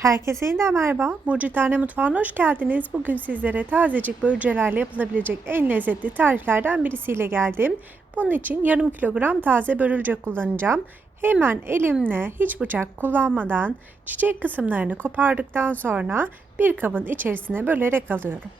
Herkese yeniden merhaba. Mucitane Mutfağı'na hoş geldiniz. Bugün sizlere tazecik börülcelerle yapılabilecek en lezzetli tariflerden birisiyle geldim. Bunun için yarım kilogram taze börülce kullanacağım. Hemen elimle hiç bıçak kullanmadan çiçek kısımlarını kopardıktan sonra bir kabın içerisine bölerek alıyorum.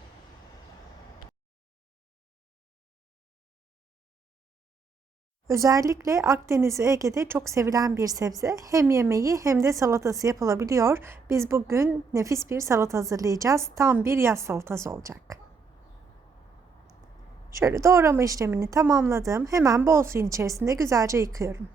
Özellikle Akdeniz ve Ege'de çok sevilen bir sebze. Hem yemeği hem de salatası yapılabiliyor. Biz bugün nefis bir salata hazırlayacağız. Tam bir yaz salatası olacak. Şöyle doğrama işlemini tamamladım. Hemen bol suyun içerisinde güzelce yıkıyorum.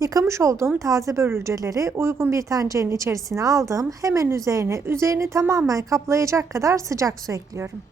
Yıkamış olduğum taze börülceleri uygun bir tencerenin içerisine aldım. Hemen üzerine üzerini tamamen kaplayacak kadar sıcak su ekliyorum.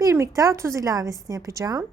Bir miktar tuz ilavesini yapacağım.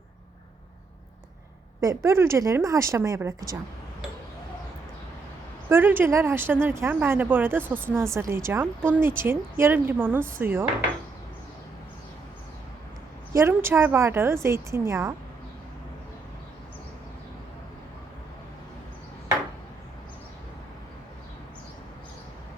Ve börülcelerimi haşlamaya bırakacağım. Börülceler haşlanırken ben de bu arada sosunu hazırlayacağım. Bunun için yarım limonun suyu, yarım çay bardağı zeytinyağı,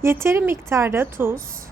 yeteri miktarda tuz,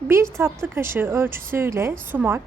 1 tatlı kaşığı ölçüsüyle sumak,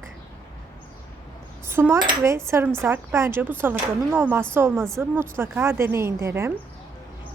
sumak ve sarımsak bence bu salatanın olmazsa olmazı mutlaka deneyin derim.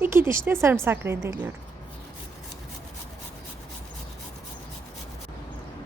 2 diş de sarımsak rendeliyorum.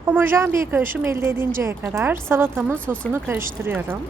Homojen bir karışım elde edinceye kadar salatamın sosunu karıştırıyorum.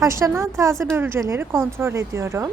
Haşlanan taze börülceleri kontrol ediyorum.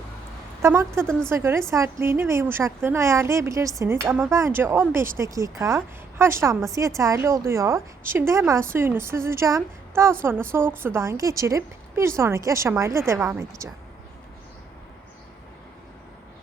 Damak tadınıza göre sertliğini ve yumuşaklığını ayarlayabilirsiniz ama bence 15 dakika haşlanması yeterli oluyor. Şimdi hemen suyunu süzeceğim. Daha sonra soğuk sudan geçirip bir sonraki aşamayla devam edeceğim.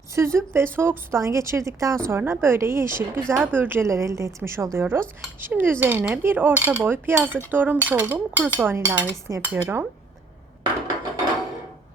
Süzüp ve soğuk sudan geçirdikten sonra böyle yeşil güzel börülceler elde etmiş oluyoruz. Şimdi üzerine bir orta boy piyazlık doğramış olduğum kuru soğan ilavesini yapıyorum.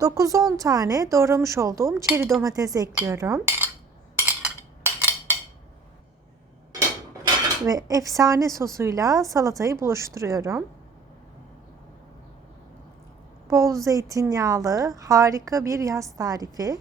9-10 tane doğramış olduğum çeri domates ekliyorum. Ve efsane sosuyla salatayı buluşturuyorum. Bol zeytinyağlı harika bir yaz tarifi.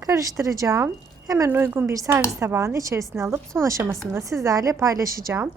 Karıştıracağım. Hemen uygun bir servis tabağının içerisine alıp son aşamasında sizlerle paylaşacağım.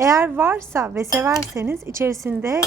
Eğer varsa ve severseniz içerisinde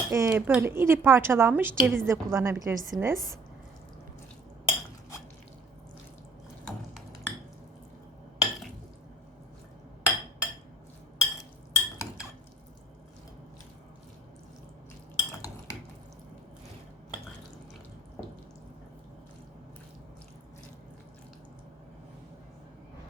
böyle iri parçalanmış ceviz de kullanabilirsiniz.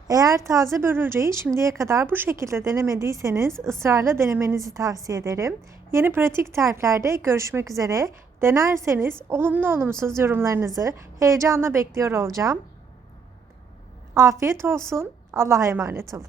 Eğer taze börülceyi şimdiye kadar bu şekilde denemediyseniz ısrarla denemenizi tavsiye ederim. Yeni pratik tariflerde görüşmek üzere. Denerseniz olumlu olumsuz yorumlarınızı heyecanla bekliyor olacağım. Afiyet olsun. Allah'a emanet olun.